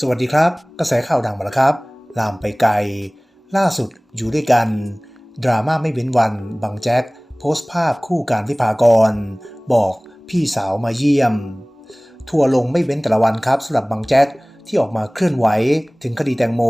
สวัสดีครับ กระแสข่าวดังมาแล้วครับ ลามไปไกล ล่าสุดอยู่ด้วยกัน ดราม่าไม่เว้นวันบังแจ็คโพสต์ภาพคู่การวิภากร บอกพี่สาวมาเยี่ยม ทัวร์ลงไม่เว้นแต่ละวันครับสำหรับบังแจ็คที่ออกมาเคลื่อนไหวถึงคดีแตงโม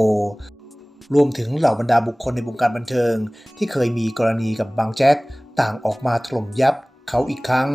รวมถึงเหล่าบรรดาบุคคลในวงการบันเทิง ที่เคยมีกรณีกับบางแจ็คต่างออกมาถล่มยับเขาอีกครั้ง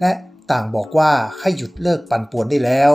และ ต่างบอกว่าให้หยุดเลิกปั่นป่วนได้แล้ว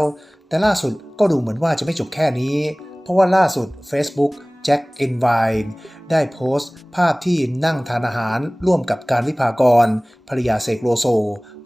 แต่ล่าสุดก็ดูเหมือนว่าจะไม่จบแค่นี้ เพราะว่าล่าสุด Facebook แจ็คเอนไวน์ได้โพสต์ ภาพที่นั่งทานอาหารร่วมกับการวิภากร ภรรยาเสกโลโซ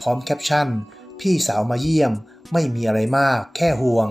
พร้อมแคปชั่น พี่สาวมาเยี่ยม ไม่มีอะไรมากแค่ห่วง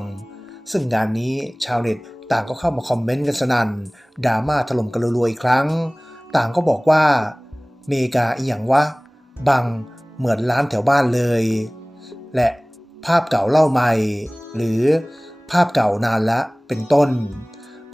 ซึ่งงานนี้ชาวเน็ตต่างก็เข้ามาคอมเมนต์กันสนั่นดราม่าถล่มกันรัวๆอีกครั้ง ต่างก็บอกว่า เมกาอีหยังวะ บัง เหมือนร้านแถวบ้านเลย และภาพเก่าเล่าใหม่ หรือภาพเก่านานละเป็นต้น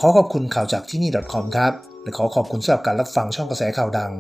ขอขอบคุณข่าวจากที่นี่ .com ครับและขอขอบคุณสำหรับการรับฟังช่องกระแสข่าวดัง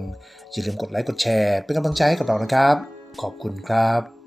อย่าลืมกดไลค์กดแชร์ เป็นกำลังใจให้กับเรานะครับ ขอบคุณครับ